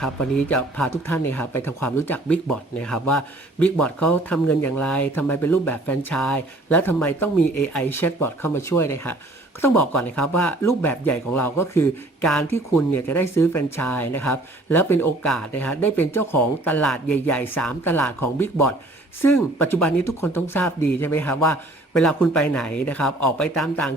ครับวันนี้จะพาทุกท่านเนยครับไปทำความรู้จัก Big b o t นะครับว่า Big b o t เขาทำเงินอย่างไรทำไมเป็นรูปแบบแฟรนไชส์และทำไมต้องมี AI Chatbot เข้ามาช่วยนะฮะก็ต้องบอกก่อนนะครับว่ารูปแบบใหญ่ของเราก็คือ การที่คุณเนี่ยจะได้ซื้อแฟรนไชส์นะครับแล้วเป็นโอกาสนะฮะได้เป็นเจ้าของตลาดใหญ่ ๆ 3 ตลาดของ Big b o t ซึ่งปัจจุบันนี้ทุกคนต้องทราบดีใช่ไหมครับว่า เวลาคุณไปไหนนะครับออกไปตามต่าง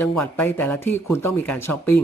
จังหวัดไปแต่ละที่คุณต้องมีการช้อปปิ้ง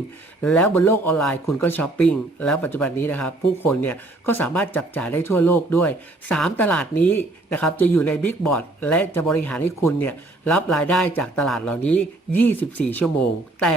แล้วบนโลกออนไลน์คุณก็ช้อปปิ้งแล้วปัจจุบันนี้นะครับผู้คนเนี่ยก็สามารถจับจ่ายได้ทั่วโลกด้วย 3 ตลาดนี้นะครับจะอยู่ใน Big b o t และจะบริหารให้คุณเนี่ยรับรายได้จากตลาดเหล่านี้ 24 ชั่วโมง แต่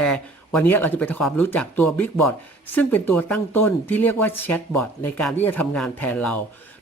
วันนี้เราจะไปทำความรู้จักตัว Big b o t ซึ่งเป็นตัวตั้งต้นที่เรียกว่าแชทบอทในการที่จะทำงานแทนเรา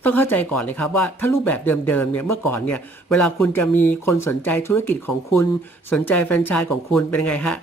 ต้องเข้าใจก่อนเลยครับว่าถ้ารูปแบบเดิมๆเนี่ยเมื่อก่อนเนี่ยเวลาคุณจะมีคนสนใจธุรกิจของคุณ สนใจแฟรนไชส์ของคุณเป็นไงฮะ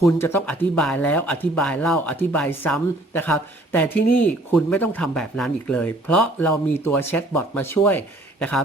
คุณจะต้องอธิบายแล้วอธิบายเล่าอธิบายซ้ำนะครับ แต่ที่นี่คุณไม่ต้องทำแบบนั้นอีกเลย เพราะเรามีตัวแชทบอทมาช่วยนะครับ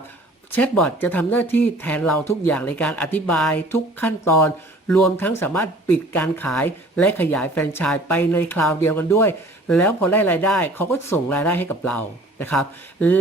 แชทบอทจะทำหน้าที่แทนเราทุกอย่างในการอธิบายทุกขั้นตอน รวมทั้งสามารถปิดการขายและขยายแฟรนไชส์ไปในคราวเดียวกันด้วย แล้วพอได้รายได้เขาก็ส่งรายได้ให้กับเรานะครับ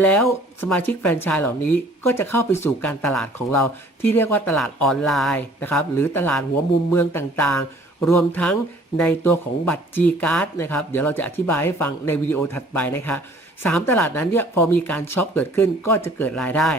แล้วสมาชิกแฟรนไชส์เหล่านี้ก็จะเข้าไปสู่การตลาดของเราที่เรียกว่าตลาดออนไลน์นะครับ หรือตลาดหัวมุมเมืองต่างๆ รวมทั้งในตัวของบัตร G Card นะครับ เดี๋ยวเราจะอธิบายให้ฟังในวิดีโอถัดไปนะคะสามตลาดนั้นเนี่ยพอมีการช็อปเกิดขึ้นก็จะเกิดรายได้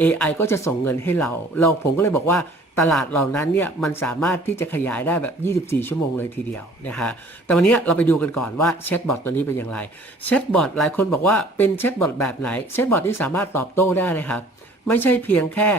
AI ก็จะส่งเงินให้เรา เราผมก็เลยบอกว่า ตลาดเหล่านั้นเนี่ยมันสามารถที่จะขยายได้แบบ 24 ชั่วโมงเลยทีเดียวนะฮะแต่วันนี้เราไปดูกันก่อนว่าแชทบอทตัวนี้เป็นอย่างไรแชทบอทหลายคนบอกว่าเป็นแชทบอทแบบไหนแชทบอทที่สามารถตอบโต้ได้นะครับไม่ใช่เพียงแค่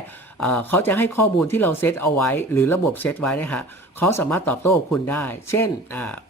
เขาจะให้ข้อมูลที่เราเซตเอาไว้ หรือระบบเซตไว้นะฮะเขาสามารถตอบโต้คุณได้ เช่น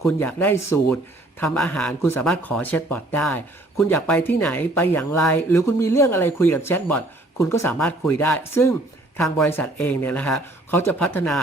คุณอยากได้สูตรทำอาหารคุณสามารถขอแชทบอทได้ คุณอยากไปที่ไหนไปอย่างไร หรือคุณมีเรื่องอะไรคุยกับแชทบอทคุณก็สามารถคุยได้ ซึ่ง ทางบริษัทเองเนี่ยนะฮะเขาจะพัฒนา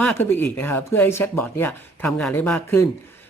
มากขึ้นไปอีกนะครับเพื่อให้แชทบอทเนี่ยทำงานได้มากขึ้น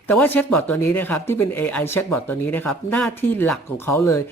แต่ว่าแชทบอทตัวนี้นะครับที่เป็น AI แชทบอทตัวนี้นะครับหน้าที่หลักของเขาเลย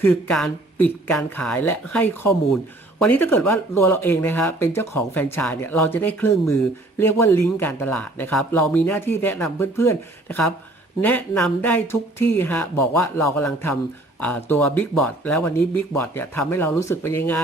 คือการปิดการขายและให้ข้อมูล วันนี้ถ้าเกิดว่าตัวเราเองนะครับเป็นเจ้าของแฟรนไชส์เนี่ยเราจะได้เครื่องมือเรียกว่าลิงก์การตลาดนะครับเรามีหน้าที่แนะนำเพื่อนๆนะครับแนะนำได้ทุกที่ฮะบอกว่าเรากำลังทำอ่าตัว Big b o t แล้ววันนี้ Big b o t เนี่ยทำให้เรารู้สึกเป็นยังไง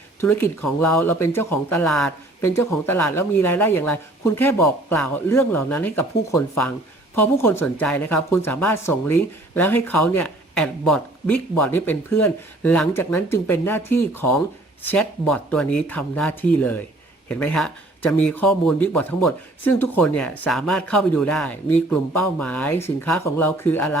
ธุรกิจของเราเราเป็นเจ้าของตลาด เป็นเจ้าของตลาดแล้วมีรายได้อย่างไร คุณแค่บอกกล่าวเรื่องเหล่านั้นให้กับผู้คนฟัง พอผู้คนสนใจนะครับ คุณสามารถส่งลิงก์แล้วให้เขาเนี่ยแอดบอทบิ๊กบอทนี้เป็นเพื่อน หลังจากนั้นจึงเป็นหน้าที่ของแชทบอทตัวนี้ทำหน้าที่เลย เห็นไหมฮะจะมีข้อมูล Big b o t ทั้งหมด ซึ่งทุกคนเนี่ยสามารถเข้าไปดูได้ มีกลุ่มเป้าหมาย สินค้าของเราคืออะไร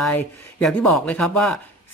อย่างที่บอกเลยครับว่า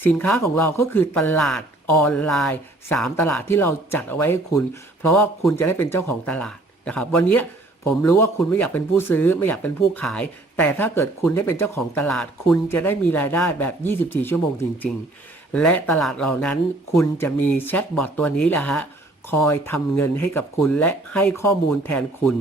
สินค้าของเราก็คือตลาด ออนไลน์ 3 ตลาดที่เราจัดเอาไว้ให้คุณ เพราะว่าคุณจะได้เป็นเจ้าของตลาดนะครับ วันนี้ผมรู้ว่าคุณไม่อยากเป็นผู้ซื้อไม่อยากเป็นผู้ขาย แต่ถ้าเกิดคุณได้เป็นเจ้าของตลาด คุณจะได้มีรายได้แบบ 24 ชั่วโมงจริง ๆ และตลาดเหล่านั้นคุณจะมีแชทบอทตัวนี้แหละฮะคอยทำเงินให้กับคุณและให้ข้อมูลแทนคุณ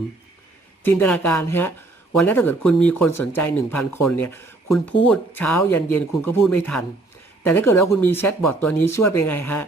จินตนาการฮะวันนั้นถ้าเกิดคุณมีคนสนใจ 1,000 คนเนี่ย คุณพูดเช้ายันเย็นคุณก็พูดไม่ทัน แต่ถ้าเกิดว่าคุณมีแชทบอทตัวนี้ช่วยเป็นไงฮะ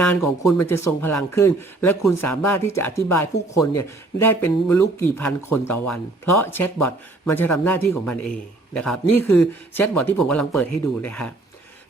งานของคุณมันจะทรงพลังขึ้น และคุณสามารถที่จะอธิบายผู้คนเนี่ยได้เป็นไม่รู้กี่พันคนต่อวัน เพราะแชทบอทมันจะทำหน้าที่ของมันเองนะครับนี่คือแชทบอทที่ผมกำลังเปิดให้ดูนะฮะ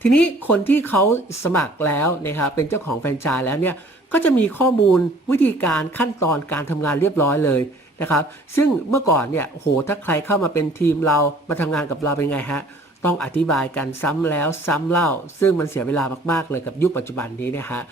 ทีนี้คนที่เขาสมัครแล้วนะครับเป็นเจ้าของแฟรนไชส์แล้วเนี่ยก็จะมีข้อมูลวิธีการขั้นตอนการทำงานเรียบร้อยเลยนะครับซึ่งเมื่อก่อนเนี่ยโหถ้าใครเข้ามาเป็นทีมเรามาทำงานกับเราเป็นไงฮะ ต้องอธิบายกันซ้ำแล้วซ้ำเล่า ซึ่งมันเสียเวลามากๆเลยกับยุคปัจจุบันนี้นะฮะ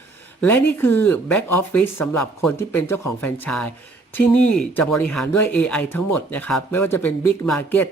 และนี่คือ Back Office สำหรับคนที่เป็นเจ้าของแฟรนไชส์ที่นี่จะบริหารด้วย AI ทั้งหมดนะครับ ไม่ว่าจะเป็น Big Market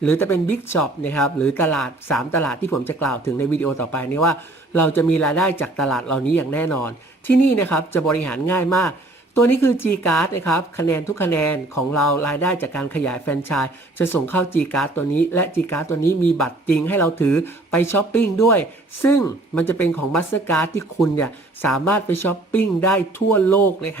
หรือจะเป็น Big Shop นะครับ หรือตลาด 3 ตลาดที่ผมจะกล่าวถึงในวิดีโอต่อไปนี้ว่า เราจะมีรายได้จากตลาดเหล่านี้อย่างแน่นอน ที่นี่นะครับจะบริหารง่ายมาก ตัวนี้คือ G Card นะครับคะแนนทุกคะแนนของเรารายได้จากการขยายแฟรนไชส์จะส่งเข้า G Card ตัวนี้และ G Card ตัวนี้มีบัตรจริงให้เราถือไปช้อปปิ้งด้วย ซึ่งมันจะเป็นของ Mastercard ที่คุณเนี่ยสามารถไปช้อปปิ้งได้ทั่วโลกนะ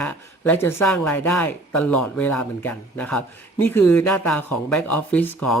ฮะและจะสร้างรายได้ตลอดเวลาเหมือนกันนะครับ นี่คือหน้าตาของ Back Office ของ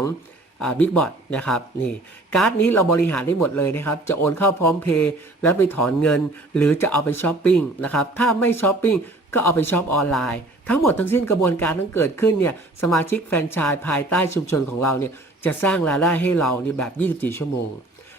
บิ๊กบอทนะครับนี่การ์ดนี้เราบริหารได้หมดเลยนะครับ จะโอนเข้าพร้อมเพย์แล้วไปถอนเงิน หรือจะเอาไปช้อปปิ้งนะครับถ้าไม่ช้อปปิ้งก็เอาไปช้อปออนไลน์ ทั้งหมดทั้งสิ้นกระบวนการทั้งเกิดขึ้นเนี่ยสมาชิกแฟรนไชส์ภายใต้ชุมชนของเราเนี่ยจะสร้างรายได้ให้เราเนี่ยแบบ 24 ชั่วโมง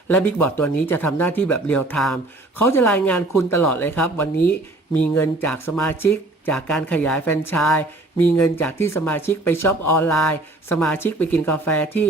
และ Big Bot ตัวนี้จะทำหน้าที่แบบเรียลไทม์เขาจะรายงานคุณตลอดเลยครับ วันนี้มีเงินจากสมาชิก จากการขยายแฟรนไชส์มีเงินจากที่สมาชิกไปช็อปออนไลน์ สมาชิกไปกินกาแฟที่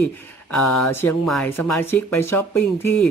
เชียงใหม่ สมาชิกไปช้อปปิ้งที่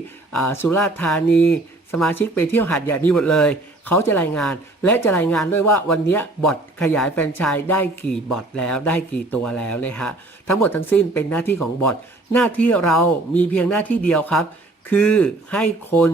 สุราษฎร์ธานี สมาชิกไปเที่ยวหาดใหญ่มีหมดเลย เขาจะรายงานและจะรายงานด้วยว่าวันนี้บอทขยายแฟรนไชส์ได้กี่บอทแล้วได้กี่ตัวแล้วนะฮะทั้งหมดทั้งสิ้นเป็นหน้าที่ของบอทหน้าที่เรามีเพียงหน้าที่เดียวครับ คือให้คน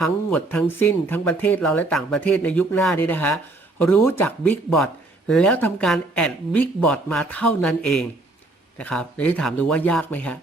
ทั้งหมดทั้งสิ้นทั้งประเทศเราและต่างประเทศในยุคหน้านี้นะฮะ รู้จัก Big Bot แล้วทำการแอด Big Bot มาเท่านั้นเองนะครับในที่ถามดูว่ายากไหมฮะ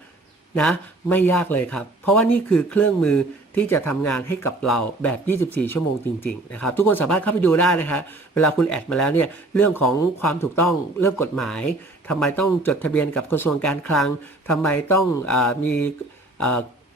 นะไม่ยากเลยครับ เพราะว่านี่คือเครื่องมือที่จะทำงานให้กับเราแบบ 24 ชั่วโมงจริง ๆ นะครับ ทุกคนสามารถเข้าไปดูได้นะคะเวลาคุณแอดมาแล้วเนี่ยเรื่องของความถูกต้องเรื่องกฎหมายทำไมต้องจดทะเบียนกับกระทรวงการคลังทำไมต้องอมี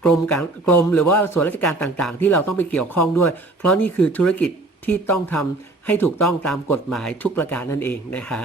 กรมการกรมหรือว่าส่วนราชการต่างๆ ที่เราต้องไปเกี่ยวข้องด้วย เพราะนี่คือธุรกิจ ที่ต้องทำให้ถูกต้องตามกฎหมายทุกประการนั่นเองนะฮะ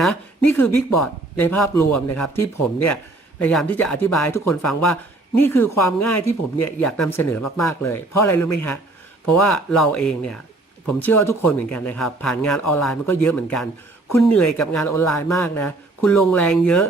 นะนี่คือ Big b o t ในภาพรวมนะครับที่ผมเนี่ยพยายามที่จะอธิบายทุกคนฟังว่านี่คือความง่ายที่ผมเนี่ยอยากนำเสนอมากๆเลย เพราะอะไรรู้ไหมฮะเพราะว่าเราเองเนี่ยผมเชื่อว่าทุกคนเหมือนกันนะครับ ผ่านงานออนไลน์มันก็เยอะเหมือนกัน คุณเหนื่อยกับงานออนไลน์มากนะคุณลงแรงเยอะ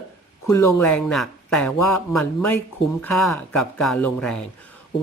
คุณลงแรงหนัก แต่ว่ามันไม่คุ้มค่ากับการลงแรง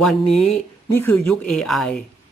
วันนี้นี่คือยุค AI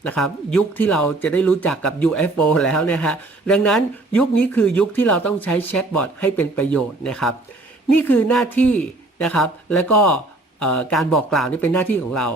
นะครับยุคที่เราจะได้รู้จักกับ UFO แล้วนี่ยฮะดังนั้นยุคนี้คือยุคที่เราต้องใช้แชทบอทให้เป็นประโยชน์นะครับนี่คือหน้าที่นะครับแล้วก็การบอกกล่าวนี่เป็นหน้าที่ของเรา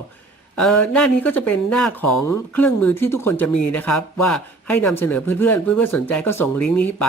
เหน้านี้ก็จะเป็นหน้าของเครื่องมือที่ทุกคนจะมีนะครับ ว่าให้นำเสนอเพื่อนๆเพื่อนๆสนใจก็ส่งลิงก์นี้ไป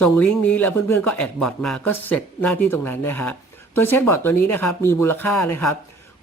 ส่งลิงก์นี้แล้วเพื่อนๆก็แอดบอทมาก็เสร็จหน้าที่ตรงนั้นนะฮะตัวแชทบอทตัวนี้นะครับมีมูลค่านะครับ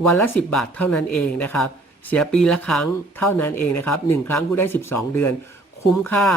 วันละ 10 บาทเท่านั้นเองนะครับ เสียปีละครั้งเท่านั้นเองนะครับหนึ่งครั้งกูได้ 12 เดือน คุ้มค่า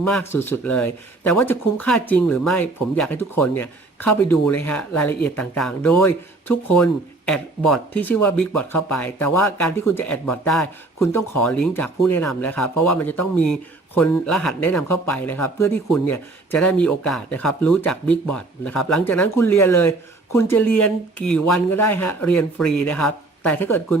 มากสุดๆเลย แต่ว่าจะคุ้มค่าจริงหรือไม่ผมอยากให้ทุกคนเนี่ยเข้าไปดูเลยฮะรายละเอียดต่างๆ โดยทุกคนแอดบอทที่ชื่อว่า Big Bot เข้าไป แต่ว่าการที่คุณจะแอดบอทได้ คุณต้องขอลิงก์จากผู้แนะนำนะครับ เพราะว่ามันจะต้องมีคนรหัสแนะนำเข้าไปนะครับ เพื่อที่คุณเนี่ยจะได้มีโอกาสนะครับรู้จัก Big Bot นะครับ หลังจากนั้นคุณเรียนเลย คุณจะเรียนกี่วันก็ได้ฮะเรียนฟรีนะครับ แต่ถ้าเกิดคุณ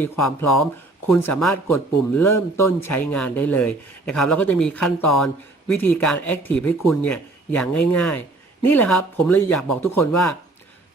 มีความพร้อม คุณสามารถกดปุ่มเริ่มต้นใช้งานได้เลยนะครับแล้วก็จะมีขั้นตอนวิธีการแอคทีฟให้คุณเนี่ยอย่างง่าย ๆ นี่แหละครับผมเลยอยากบอกทุกคนว่า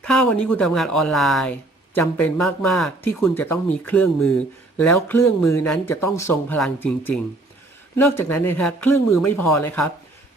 ถ้าวันนี้คุณทำงานออนไลน์จำเป็นมากๆที่คุณจะต้องมีเครื่องมือ แล้วเครื่องมือนั้นจะต้องทรงพลังจริง ๆ นอกจากนั้นนะครับเครื่องมือไม่พอเลยครับ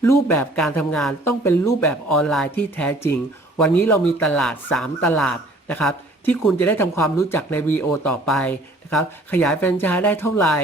รูปแบบการทำงานต้องเป็นรูปแบบออนไลน์ที่แท้จริง วันนี้เรามีตลาด 3 ตลาดนะครับ ที่คุณจะได้ทำความรู้จักในวีโอต่อไปนะครับขยายแฟรนไชส์ได้เท่าไหร่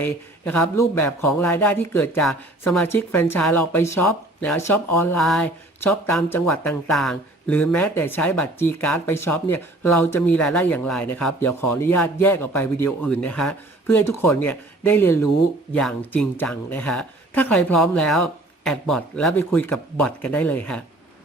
นะครับรูปแบบของรายได้ที่เกิดจากสมาชิกแฟรนไชส์เราไปช็อปนะช็อปออนไลน์ช็อปตามจังหวัดต่างๆ หรือแม้แต่ใช้บัตร G Card ไปช็อปเนี่ยเราจะมีรายได้อย่างไรนะครับ เดี๋ยวขออนุญาตแยกออกไปวิดีโออื่นนะฮะเพื่อให้ทุกคนเนี่ยได้เรียนรู้อย่างจริงจังนะฮะถ้าใครพร้อมแล้วแอดบอทแล้วไปคุยกับบอทกันได้เลยฮะ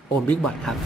โอมบิ๊กบอทครับ